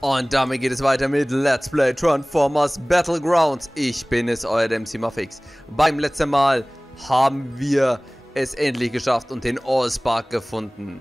Und damit geht es weiter mit Let's Play Transformers Battlegrounds. Ich bin es, euer MC Muffix. Beim letzten Mal haben wir es endlich geschafft und den Allspark gefunden.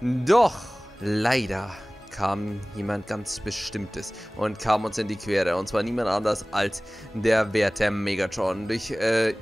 Doch, leider kam jemand ganz Bestimmtes und kam uns in die Quere. Und zwar niemand anders als der werte Megatron. Durch äh,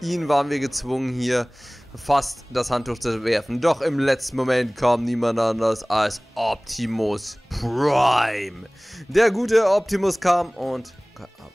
ihn waren wir gezwungen, hier fast das Handtuch zu werfen. Doch im letzten Moment kam niemand anders als Optimus Prime. Der gute Optimus kam und...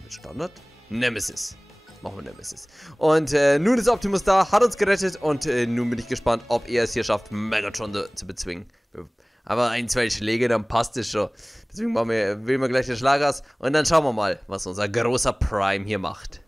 Standard? Nemesis. Machen wir Nemesis. Und äh, nun ist Optimus da, hat uns gerettet und äh, nun bin ich gespannt, ob er es hier schafft, Megatron zu, zu bezwingen. Aber ein, zwei Schläge, dann passt es schon. Deswegen machen wir, wählen wir gleich den Schlagers und dann schauen wir mal, was unser großer Prime hier macht.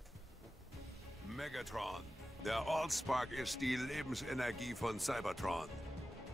Megatron, der Allspark ist die Lebensenergie von Cybertron.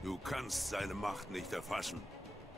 Du kannst seine Macht nicht erfassen.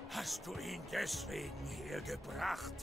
Hast du ihn deswegen hier gebracht?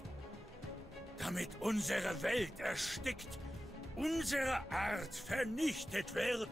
Damit unsere Welt erstickt, unsere Art vernichtet wird?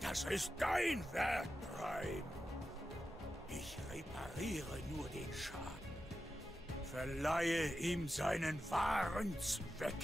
Das ist dein Werk, Prime. Ich repariere nur den Schaden. Verleihe ihm seinen wahren Zweck.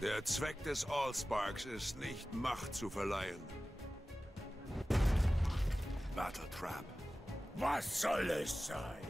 Der Zweck des Allsparks ist nicht Macht zu verleihen. Battle Trap. Was soll es sein?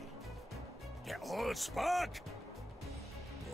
Der Allspark?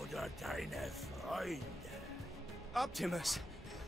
Oder deine Freunde? Optimus,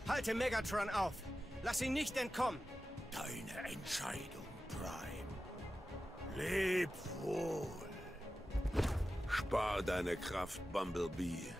halte Megatron auf. Lass ihn nicht entkommen. Deine Entscheidung, Prime. Leb wohl. Spar deine Kraft, Bumblebee.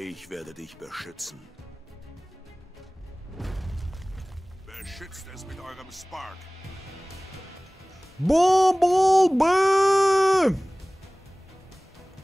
Ich werde dich beschützen. Beschützt es mit eurem Spark. Bumblebee!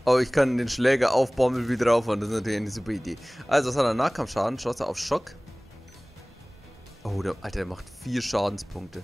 Oh, ich kann den Schläger auf Bumblebee drauf und das ist natürlich eine super Idee. Also, was hat er Nahkampfschaden? Schaut er auf Schock? Oh, der, Alter, der macht vier Schadenspunkte.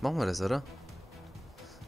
Machen wir das, oder?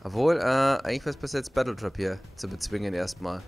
Obwohl, äh, eigentlich wäre es besser jetzt Battle Trap hier zu bezwingen erstmal.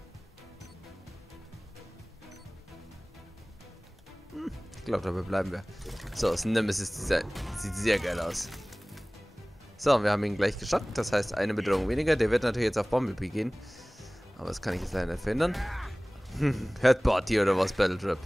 Ich glaube, dabei bleiben wir. So, das Nemesis Design sieht sehr geil aus. So, wir haben ihn gleich geschafft. Das heißt, eine Bedrohung weniger. Der wird natürlich jetzt auf Bumblebee gehen. Aber das kann ich jetzt leider nicht verhindern. Hm, Headparty oder was, Battle Trap?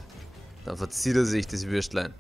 Dann verzieht er sich das Würstlein.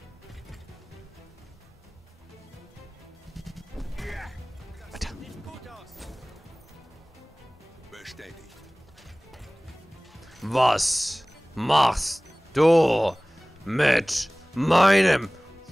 Was machst du mit meinem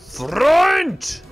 Freund?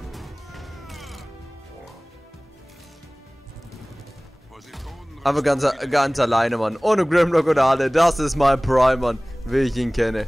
Aber ganz, ganz alleine, Mann. Ohne Grimlock oder alle. Das ist mein Prime, Mann. Wie ich ihn kenne.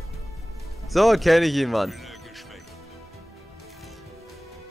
So kenne ich ihn, Mann.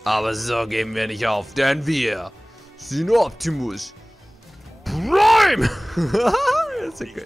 Aber so geben wir nicht auf, denn wir sind Optimus Prime! das ist ja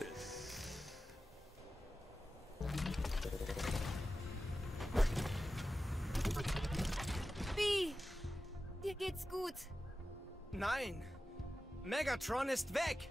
Megatron ist weg.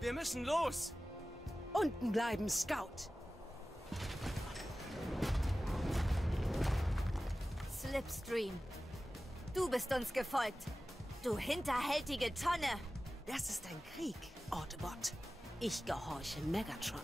Wir müssen los. Unten bleiben, Scout. Slipstream. Du bist uns gefolgt. Du hinterhältige Tonne. Das ist ein Krieg, Autobot. Ich gehorche Megatron.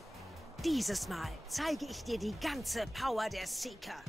Dieses Mal zeige ich dir die ganze Power der Seeker.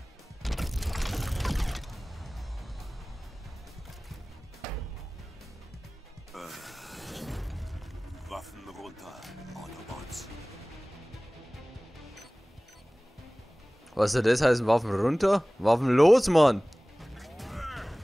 Runter, Autobots. Was soll das heißen? Waffen runter? Waffen los, Mann!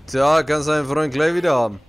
Tja, kannst deinen Freund gleich wieder haben.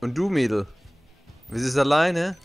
Und du, Mädel? Wie ist es alleine?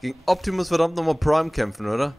Gegen Optimus verdammt nochmal Prime kämpfen, oder?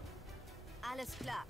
Alles klar.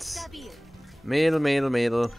Stabil. Mädel, Mädel, Mädel.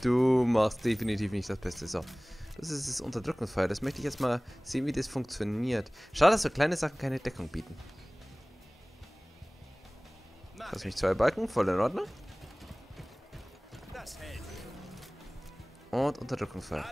Du machst definitiv nicht das Beste. So. Das ist das Unterdrückungsfeuer. Das möchte ich jetzt mal sehen, wie das funktioniert. Schade, dass so kleine Sachen keine Deckung bieten. Lass mich zwei Balken, voll in Ordnung. Und Unterdrückungsfeuer.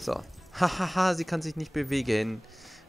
So. Hahaha, sie kann sich nicht bewegen.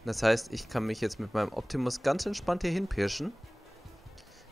Das heißt, ich kann mich jetzt mit meinem Optimus ganz entspannt hier hinpirschen.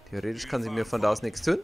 Theoretisch kann sie mir von da aus nichts tun.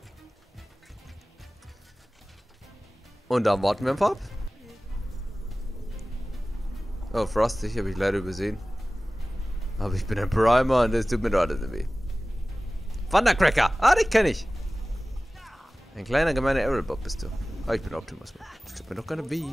Und dann warten wir einfach ab. Oh, Frosty habe ich leider übersehen. Aber ich bin ein Primer und das tut mir doch alles weh. Thundercracker! Ah, dich kenne ich! Ein kleiner gemeiner Aerobob bist du. Ah, ich bin Optimus. Das tut mir doch gar nicht weh.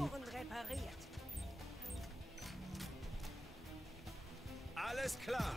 Alles klar.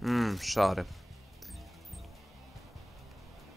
Hm, schade.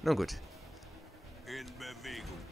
Na gut. In Bewegung.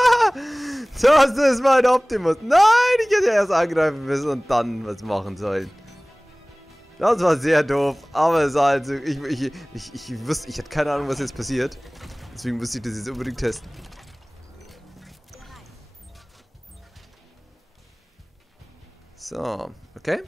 Das ist mein Optimus. Nein, ich hätte erst angreifen müssen und dann was machen sollen. Das war sehr doof, aber es war also, ich, ich, ich, ich wusste, ich hatte keine Ahnung, was jetzt passiert. Deswegen musste ich das jetzt unbedingt testen. So, okay.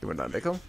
Gehen wir da Deckung.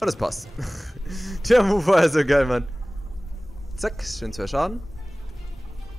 Oh, das passt. Der Move war ja so geil, Mann. Zack, schön zwei Schaden.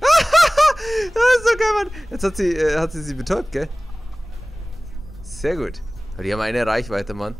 das ist so geil, Mann. Jetzt hat sie, äh, hat sie sie betäubt, gell? Sehr gut. Aber die haben eine Reichweite, Mann.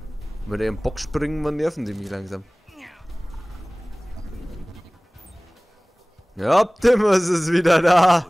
Mit ihrem Bockspringen, man nerven die mich langsam. Ja, Optimus ist wieder da.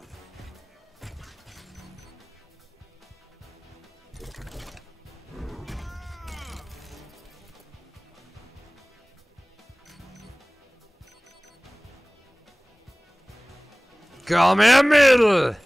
Komm her, Mädel!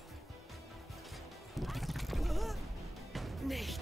Nicht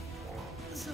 so.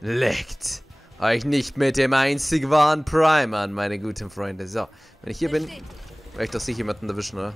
Leckt euch nicht mit dem einzig wahren Prime an, meine guten Freunde. So, wenn ich hier bin, werde ich doch sicher jemanden erwischen, oder?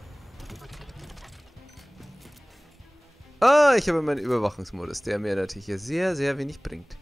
Ah, ich habe meinen Überwachungsmodus, der mir natürlich hier sehr, sehr wenig bringt.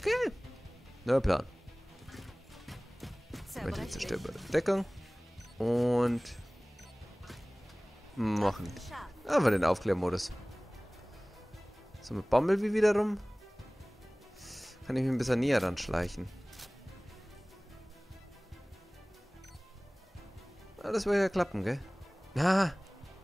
Okay. Neuer Plan. Mit Zerbrechen. zerstörbare Deckung. Und machen. Aber den Aufklärmodus. So, mit Bumblebee wiederum. Kann ich mich ein bisschen näher ranschleichen. Ah, das wird ja klappen, gell? Ah,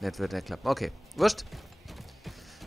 nicht wird nicht klappen. Okay, wurscht.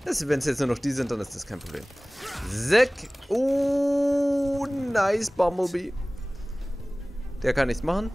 Wenn es jetzt nur noch die sind, dann ist das kein Problem. Zack. Oh, nice Bumblebee. Der kann nichts machen.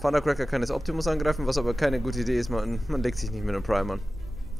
Thundercracker kann jetzt Optimus angreifen, was aber keine gute Idee ist. Man, man legt sich nicht mit einem Prime an.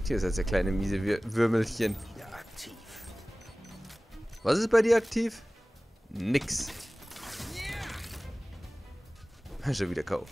Hier ist jetzt der kleine miese Wir Würmelchen. Was ist bei dir aktiv? Nix. Schon wieder K.O.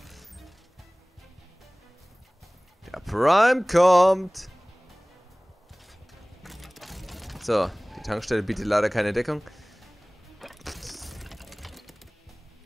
Der Prime kommt. So, die Tankstelle bietet leider keine Deckung.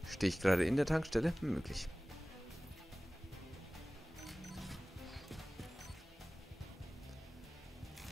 Stehe ich gerade in der Tankstelle? Möglich.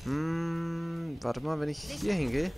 Hm, warte mal, wenn ich hier hingehe.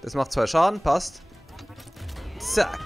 Das macht zwei Schaden, passt. Zack.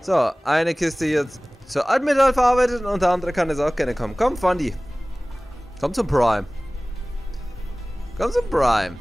So, eine Kiste jetzt zur Altmetall verarbeitet und der andere kann jetzt auch gerne kommen. Komm, Fondi. Komm zum Prime. Komm zum Prime.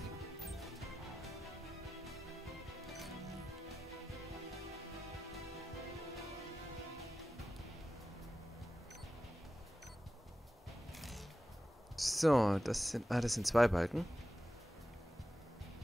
So, das sind, ah, das sind zwei Balken.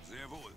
Sehr wohl.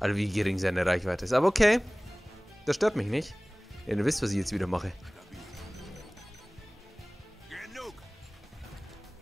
Also wie gering seine Reichweite ist. Aber okay. Das stört mich nicht. Denn ihr wisst, was ich jetzt wieder mache. Genug.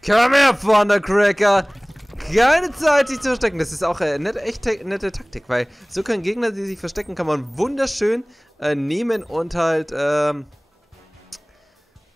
Komm her, Thundercracker! Keine Zeit, sich zu verstecken. Das ist auch eine net, echt nette Taktik, weil so können Gegner, die sich verstecken, kann man wunderschön äh, nehmen und halt ähm,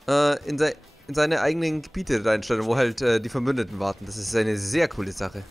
äh, in, sei, in seine eigenen Gebiete reinstellen, wo halt äh, die Verbündeten warten. Das ist eine sehr coole Sache.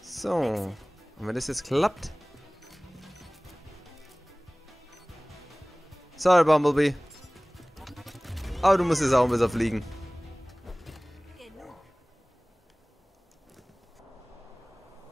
So. Und wenn das jetzt klappt. Sorry, Bumblebee. Aber du musst jetzt auch ein bisschen fliegen. Genug.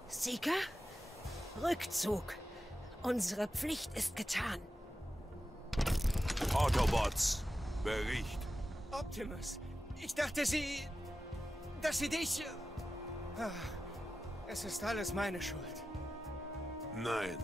Seeker? Rückzug. Unsere Pflicht ist getan. Autobots, Bericht. Optimus, ich dachte, sie... dass sie dich... äh, Ah, es ist alles meine Schuld. Nein,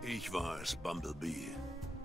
ich war es, Bumblebee.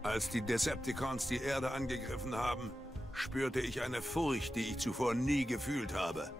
Als die Decepticons die Erde angegriffen haben, spürte ich eine Furcht, die ich zuvor nie gefühlt habe.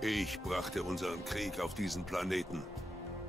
Ich brachte unseren Krieg auf diesen Planeten.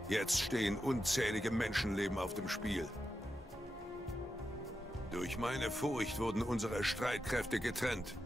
Jetzt stehen unzählige Menschenleben auf dem Spiel. Durch meine Furcht wurden unsere Streitkräfte getrennt.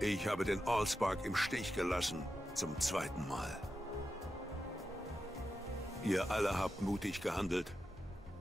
Ich habe den Allspark im Stich gelassen, zum zweiten Mal. Ihr alle habt mutig gehandelt.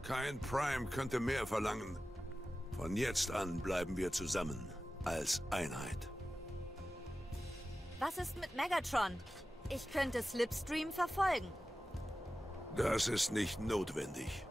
Kein Prime könnte mehr verlangen. Von jetzt an bleiben wir zusammen, als Einheit. Was ist mit Megatron? Ich könnte Slipstream verfolgen. Das ist nicht notwendig.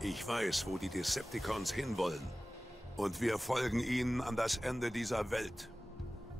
Ich weiß, wo die Decepticons hinwollen. Und wir folgen ihnen an das Ende dieser Welt.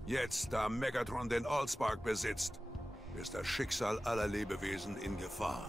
Jetzt, da Megatron den Allspark besitzt, ist das Schicksal aller Lebewesen in Gefahr.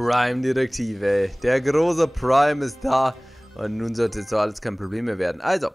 Prime-Direktive, ey. Der große Prime ist da. Und nun sollte so alles kein Problem mehr werden. Also,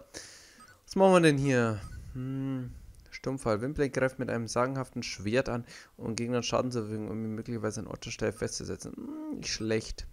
was machen wir denn hier? Hm, Stummfall. Wimpley greift mit einem sagenhaften Schwert an, um Gegnern Schaden zu wirken, um ihn möglicherweise an Ort zur Stelle festzusetzen. Hm, nicht schlecht.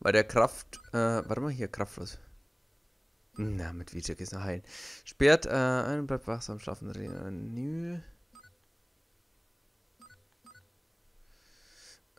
Weil der Kraft, äh, warte mal hier, kraftlos. Na, mit Vijay ist er heilen. Sperrt äh, ein, bleibt wachsam, schlafen, Nö.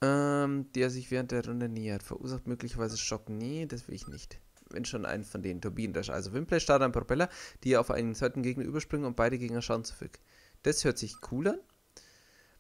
Ähm, der sich während der Runde nähert. Verursacht möglicherweise Schock. Nee, das will ich nicht. Wenn schon einen von den Turbinenlöscher. Also Wimplay startet einen Propeller, die auf einen zweiten Gegner überspringen und beide Gegner Schaden zufügen. Das hört sich cool an.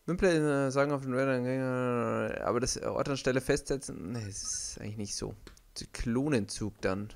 Wimplay äh, sagen auf den Radar, aber das Ort an Stelle festsetzen, nee, das ist eigentlich nicht so. Klonenzug dann.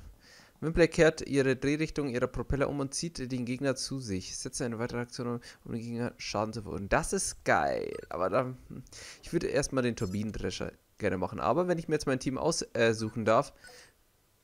Wimplay kehrt ihre Drehrichtung ihrer Propeller um und zieht den Gegner zu sich. Setzt eine weitere Aktion, um den Gegner Schaden zu verursachen. Das ist geil. Aber da, hm, ich würde erstmal den Turbinendrescher gerne machen. Aber wenn ich mir jetzt mein Team aussuchen äh, darf,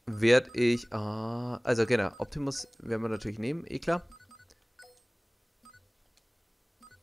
werde ich, ah, also genau, Optimus werden wir natürlich nehmen, eh klar.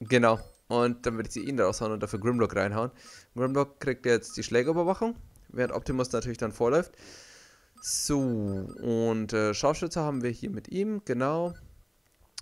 Genau. Und dann würde ich sie ihn raushauen und dafür Grimlock reinhauen. Grimlock kriegt jetzt die Schlägerüberwachung, während Optimus natürlich dann vorläuft. So, und äh, Scharfschütze haben wir hier mit ihm, genau.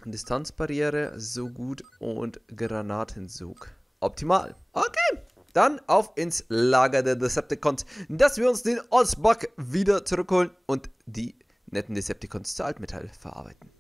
Distanzbarriere, so gut. Und Granatenzug. Optimal. Okay, dann auf ins Lager der Decepticons, dass wir uns den Osbuck wieder zurückholen und die netten Decepticons zu Altmetall verarbeiten.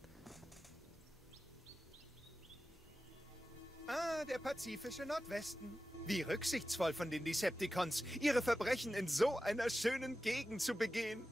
Ah, der pazifische Nordwesten. Wie rücksichtsvoll von den Decepticons, ihre Verbrechen in so einer schönen Gegend zu begehen.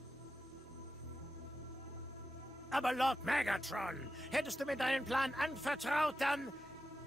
Aber Lord Megatron, hättest du mir deinen Plan anvertraut, dann...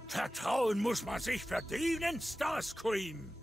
Vertrauen muss man sich verdienen, Starscream.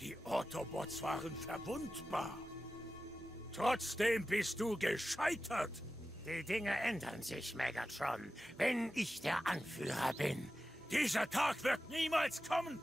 Die Autobots waren verwundbar. Trotzdem bist du gescheitert. Die Dinge ändern sich, Megatron, wenn ich der Anführer bin. Dieser Tag wird niemals kommen.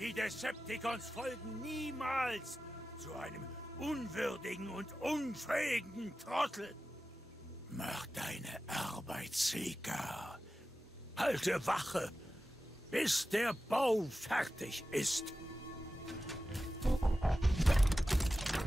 Die Decepticons folgen niemals zu einem unwürdigen und unfähigen Trottel. Mach deine Arbeit, Seeker. Halte Wache, bis der Bau fertig ist.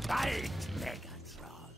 Bald, Megatron.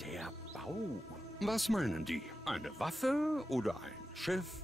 Der Bau. Was meinen die? Eine Waffe oder ein Schiff?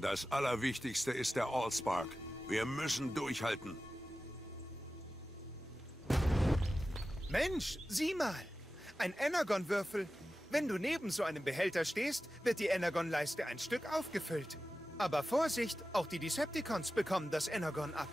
Das Allerwichtigste ist der Allspark. Wir müssen durchhalten. Mensch, sieh mal. Ein Energon-Würfel. Wenn du neben so einem Behälter stehst, wird die Energon-Leiste ein Stück aufgefüllt. Aber Vorsicht, auch die Decepticons bekommen das Energon ab.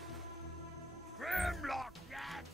Grimlock jetzt!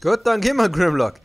Geh! Gut, dann gehen wir Grimlock.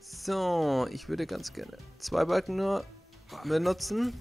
So, ich würde ganz gerne zwei Balken nur benutzen.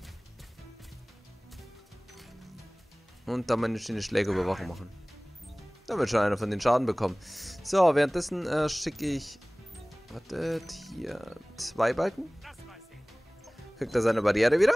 Und dann meine schöne Schlägerüberwachung machen. Da wird schon einer von den Schaden bekommen. So, währenddessen äh, schicke ich... Wartet, hier zwei Balken. Kriegt er seine Barriere wieder?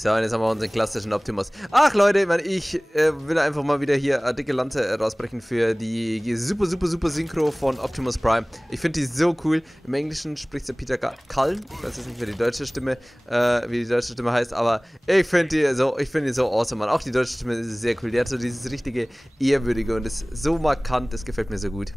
So, und jetzt haben wir unseren klassischen Optimus. Ach Leute, ich, äh, will einfach mal wieder hier eine dicke Lanze äh, rausbrechen für die super, super, super Synchro von Optimus Prime. Ich finde die so cool. Im Englischen spricht der Peter Cullen. Ich weiß jetzt nicht, wie die deutsche Stimme, äh, wie die deutsche Stimme heißt, aber ich finde die so, ich die so awesome, man. Auch die deutsche Stimme ist sehr cool. Die hat so dieses richtige Ehrwürdige und ist so markant, das gefällt mir so gut.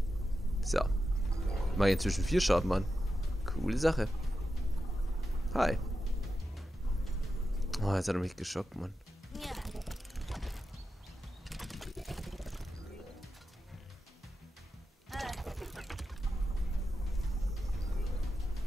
So. Mache inzwischen vier Schaden, Mann. Coole Sache. Hi. Oh, jetzt hat er mich geschockt, Mann.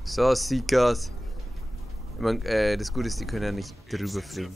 So, Seekers. Ich äh, das Gute ist, die können ja nicht drüber fliegen.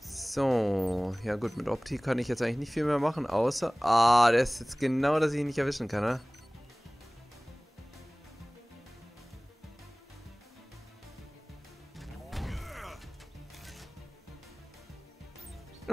So, ja gut, mit Optik kann ich jetzt eigentlich nicht viel mehr machen, außer... Ah, der ist jetzt genau, dass ich ihn nicht erwischen kann, ne?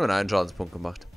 Nur einen Schadenspunkt gemacht.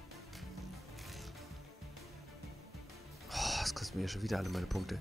Oh, das kostet mir ja schon wieder alle meine Punkte.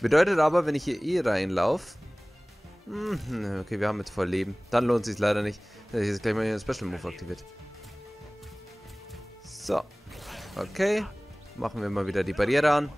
Bedeutet aber, wenn ich hier eh reinlaufe... Hm, okay, wir haben jetzt voll Leben. Dann lohnt sich leider nicht, dass ich jetzt gleich mal hier ein Special Move aktiviert. So. Okay. Machen wir mal wieder die Barriere an.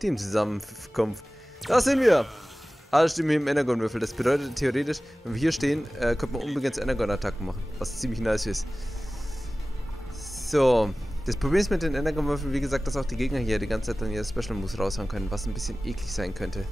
Teamzusammenkunft. Da sind wir! Alle stimmen hier im Energon-Würfel. Das bedeutet theoretisch, wenn wir hier stehen, äh, könnte man unbegrenzt Energon-Attacken machen. Was ziemlich nice ist. So. Das Problem ist mit den Energon-Würfeln, wie gesagt, dass auch die Gegner hier die ganze Zeit dann ihre Special-Moves raushauen können, was ein bisschen eklig sein könnte.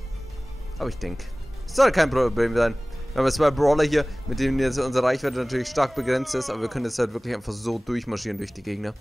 Aber ich denke, es soll kein Problem sein. Wir haben zwei Brawler hier, mit denen jetzt unsere Reichweite natürlich stark begrenzt ist, aber wir können jetzt halt wirklich einfach so durchmarschieren durch die Gegner.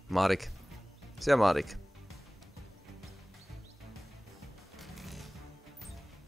Marek. Sehr Marek.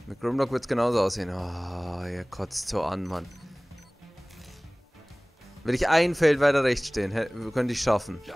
Mit Grimlock wird es genauso aussehen. Oh, ihr kotzt so an, Mann. Will ich ein Feld weiter rechts stehen, könnte ich schaffen. Ja.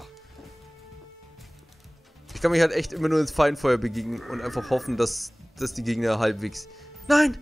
Ich kann mich halt echt immer nur ins Feindfeuer begegnen und einfach hoffen, dass, dass die Gegner halbwegs... Nein!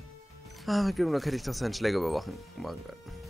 Ah, mit Grimlock hätte ich doch seinen Schläger überwachen machen können.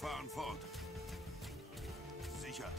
Fahren fort. Sicher.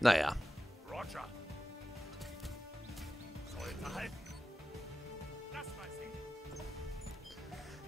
Naja.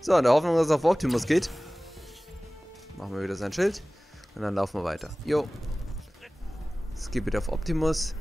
So, in der Hoffnung, dass es auf Optimus geht. Machen wir wieder sein Schild. Und dann laufen wir weiter. Jo. Skip wieder auf Optimus.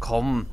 Komm.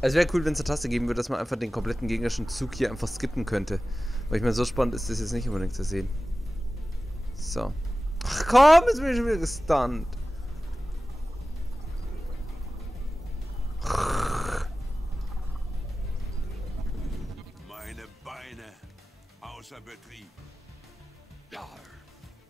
Es wäre cool, wenn es eine Taste geben würde, dass man einfach den kompletten gegnerischen Zug hier einfach skippen könnte. Weil ich meine, so spannend ist das jetzt nicht unbedingt zu sehen. So. Ach komm, jetzt bin ich schon wieder gestunt. außer Betrieb.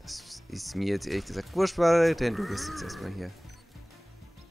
Das ist mir jetzt ehrlich gesagt wurscht, denn du bist jetzt erstmal hier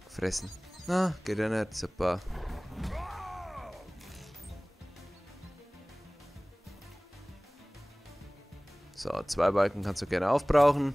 gefressen. Na, geht ja nicht, super. So, zwei Balken kannst du gerne aufbrauchen.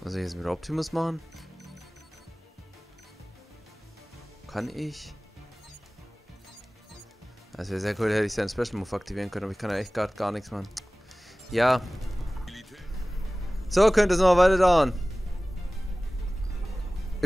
Was soll ich jetzt mit Optimus machen? Kann ich? Das wäre sehr cool, hätte ich seinen Special Move aktivieren können, aber ich kann ja echt gerade gar nichts machen. Ja. So, könnte es noch weiter dauern.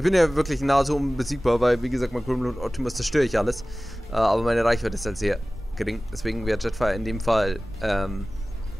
Ich bin ja wirklich nahezu unbesiegbar, weil, wie gesagt, mein Gremlin und Optimus zerstöre ich alles. Äh, aber meine Reichweite ist halt sehr gering. Deswegen wäre Jetfire in dem Fall, ähm,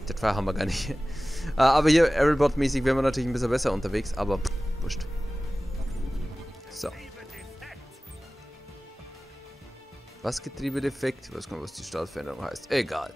Jetfire haben wir gar nicht. äh, aber hier, Aerobot-mäßig wären wir natürlich ein bisschen besser unterwegs, aber pff, wurscht. So. Was Getriebedefekt? Ich weiß gar nicht, was die Startveränderung heißt. Egal.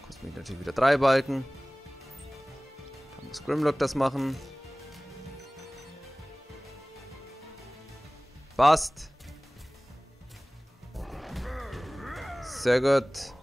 Kostet mich natürlich wieder drei Balken. Dann muss Grimlock das machen. Passt. Sehr gut.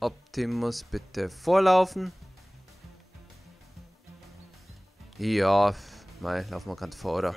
Optimus bitte vorlaufen. Ja, mal laufen wir ganz vor, oder?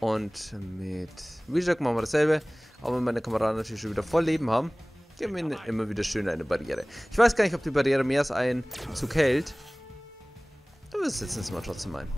Und mit Vishak machen wir dasselbe, aber meine Kameraden natürlich schon wieder voll Leben haben wir ihnen immer wieder schön eine Barriere. Ich weiß gar nicht, ob die Barriere mehr als ein Zug hält. Aber wir setzen es mal trotzdem ein.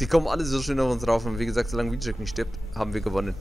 Die kommen alle so schön auf uns drauf und wie gesagt, solange Wizard nicht stirbt, haben wir gewonnen.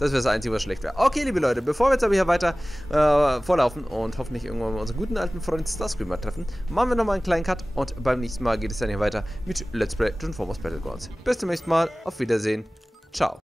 Das wäre das Einzige, was schlecht wäre. Okay, liebe Leute, bevor wir jetzt aber hier weiter äh, vorlaufen und hoffentlich irgendwann mal unseren guten alten Freund Starscreamer treffen, machen wir nochmal einen kleinen Cut und beim nächsten Mal geht es dann hier weiter mit Let's Play Transformers Battlegrounds. Bis zum nächsten Mal, auf Wiedersehen, ciao.